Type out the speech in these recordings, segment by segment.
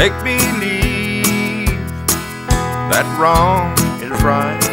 make believe that wrong is right.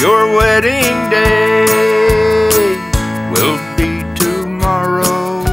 Your wedding day will be tomorrow,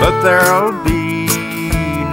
but there'll be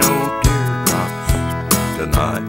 no teardrops tonight.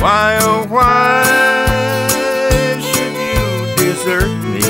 Why, oh, why should you desert me?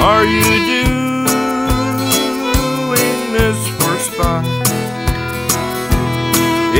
Are you doing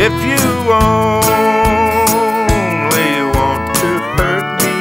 If you only want to hurt me,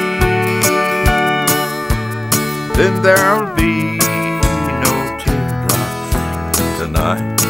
then there'll be no teardrops tonight.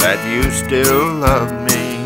That you still love me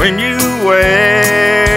when you wear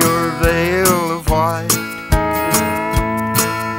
your veil of white.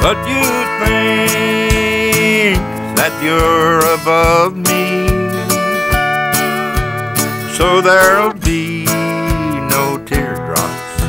But you think that you're above me, so there'll be no teardrops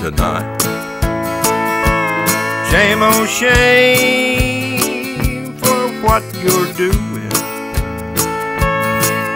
tonight. Shame, oh shame for what you're doing.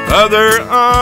Other arms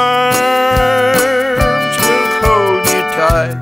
will hold you tight.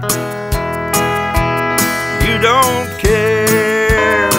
You don't care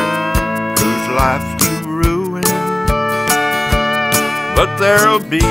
whose life you ruin, but there'll be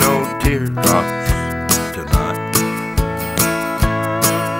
no teardrops tonight.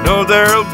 No, there'll